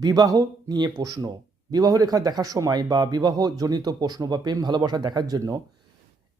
বিবাহ নিয়ে প্রশ্ন। বিবাহ রেখা দেখার সময় বা বিবাহজনিত প্রশ্ন বা প্রেম ভালোবাসা দেখার জন্য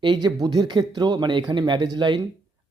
এই যে বুধের ক্ষেত্র মানে এখানে ম্যারেজ লাইন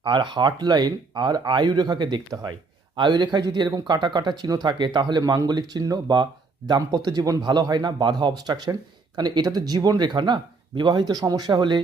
আর হার্ট লাইন আর আয়ু রেখাকে দেখতে হয়। আয়ু রেখায় যদি এরকম কাটা কাটা চিহ্ন থাকে, তাহলে মাঙ্গলিক চিহ্ন বা দাম্পত্য জীবন ভালো হয় না, বাধা অবস্ট্রাকশন কারণ এটা তো জীবন রেখা না। বিবাহিত সমস্যা হলে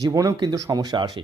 জীবনেও কিন্তু সমস্যা আসে।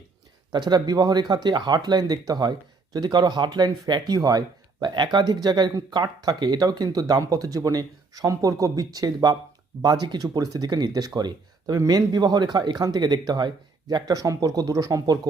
তাছাড়া বিবাহ রেখাতে হার্ট লাইন দেখতে হয়। যদি কারও হার্ট লাইন ফ্যাটি হয় বা একাধিক জায়গায় এরকম কাট থাকে, এটাও কিন্তু দাম্পত্য জীবনে সম্পর্ক বিচ্ছেদ বা বাজে কিছু পরিস্থিতিকে নির্দেশ করে। তবে মেন বিবাহ রেখা এখান থেকে দেখতে হয় যে একটা সম্পর্ক, দুটো সম্পর্ক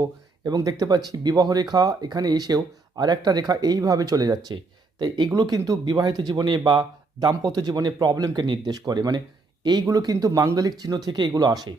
এবং দেখতে পাচ্ছি বিবাহ রেখা এখানে এসেও আর একটা রেখা এইভাবে চলে যাচ্ছে। তাই এগুলো কিন্তু বিবাহিত জীবনে বা দাম্পত্য জীবনে প্রবলেমকে নির্দেশ করে। মানে এইগুলো কিন্তু মাঙ্গলিক চিহ্ন থেকে এগুলো আসে।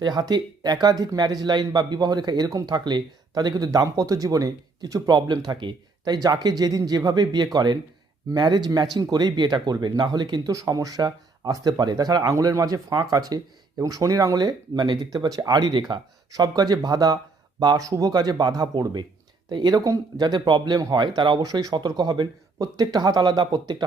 তাই হাতে একাধিক ম্যারেজ লাইন বা বিবাহ রেখা এরকম থাকলে তাদের কিন্তু দাম্পত্য জীবনে কিছু প্রবলেম থাকে। তাই যাকে যেদিন যেভাবে বিয়ে করেন ম্যারেজ ম্যাচিং করেই বিয়েটা করবেন। না হলে কিন্তু সমস্যা আসতে পারে। তাছাড়া আঙুলের মাঝে ফাঁক আছে এবং শনির আঙুলে মানে দেখতে পাচ্ছি আড়ি রেখা, সব কাজে বাধা বা শুভ কাজে বাধা পড়বে। তাই এরকম যাদের প্রবলেম হয়, তারা অবশ্যই সতর্ক হবেন। প্রত্যেকটা হাত আলাদা, প্রত্যেকটা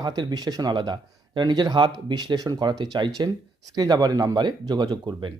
হাতের বিশ্লেষণ আলাদা। যারা নিজের হাত বিশ্লেষণ করাতে চাইছেন স্ক্রিন যাবারের নাম্বারে যোগাযোগ করবেন।